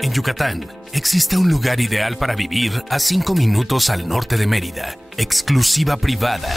En Yucatán existe un lugar ideal para vivir a 5 minutos al norte de Mérida, exclusiva privada.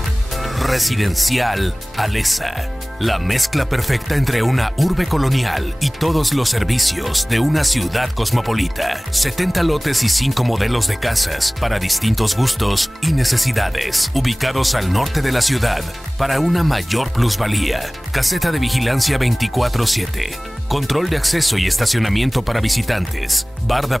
Residencial Alesa. La mezcla perfecta entre una urbe colonial y todos los servicios de una ciudad cosmopolita. 70 lotes y 5 modelos de casas para distintos gustos y necesidades. Ubicados al norte de la ciudad para una mayor plusvalía. Caseta de vigilancia 24-7 control de acceso y estacionamiento para visitantes, barda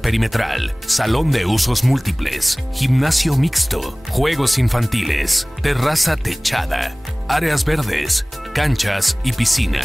perimetral, salón de usos múltiples, gimnasio mixto, juegos infantiles, terraza techada, áreas verdes, canchas y piscina.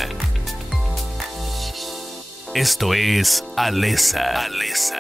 Esto es Alesa. Alesa.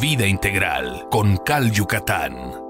Vida integral con Cal Yucatán.